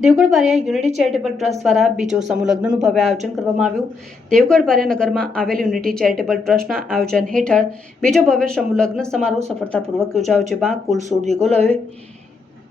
Devgadh Baria unity charitable trust દ્વારા બીજો સમૂહ લગ્નનું ભવ્ય આયોજન કરવામાં આવ્યું. દેવગઢ બારિયા નગરમાં આવેલ યુનિટી ચેરિટેબલ ટ્રસ્ટના આયોજન હેઠળ બીજો ભવ્ય સમૂહ લગ્ન સમારોહ સફળતાપૂર્વક યોજાયો, જેમાં કુલ સોળ યુગલોએ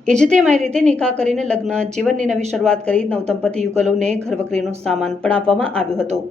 ઇજતેમાય રીતે નિકાહ કરીને લગ્ન જીવનની નવી શરૂઆત કરી નવદંપતિ યુગલોને ઘરવકરીનો સામાન પણ આપવામાં આવ્યો હતો.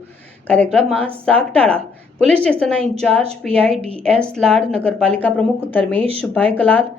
કાર્યક્રમમાં સાગટાળા પોલીસ સ્ટેશનના ઇન્ચાર્જ પીઆઈ ડીએસ લાડ નગરપાલિકા પ્રમુખ ધર્મેશભાઈ કલાલ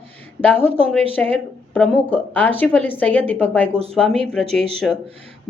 દાહોદ કોંગ્રેસ શહેર પ્રમુખ આશિફ અલી સૈયદ દીપકભાઈ ગોસ્વામી વ્રજેશ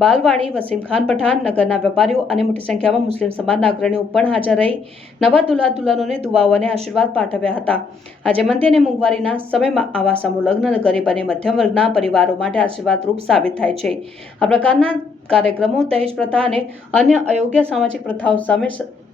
બાલવાણી, વસીમ ખાન પઠાણ, નગરના વેપારીઓ અને મોટી સંખ્યામાં મુસ્લિમ સમાજના અગ્રણીઓ પણ હાજર રહી. નવા દુલ્હા દુલ્હનોને દુવાઓ અને આશીર્વાદ પાઠવ્યા હતા. આજે મંદી અને મોંઘવારીના સમયમાં આવા સમૂહ લગ્ન, ગરીબ અને મધ્યમ વર્ગના પરિવારો માટે આશીર્વાદરૂપ સાબિત થાય છે. આ પ્રકારના કાર્યક્રમો દહેજ પ્રથા અને અન્ય અયોગ્ય સામાજિક પ્રથાઓ સામે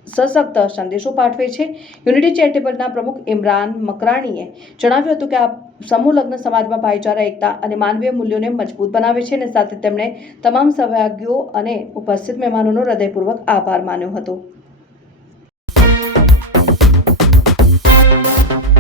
સશક્ત સંદેશો પાઠવે છે. યુનિટી ચેરિટેબલના પ્રમુખ ઇમરાન મકરાણીએ જણાવ્યું હતું કે આ સમૂહ લગ્ન સમાજમાં ભાઈચારા, એકતા અને માનવીય મૂલ્યોને મજબૂત બનાવે છે અને સાથે તેમણે તમામ સહભાગીઓ અને ઉપસ્થિત મહેમાનોનો હૃદયપૂર્વક આભાર માન્યો હતો.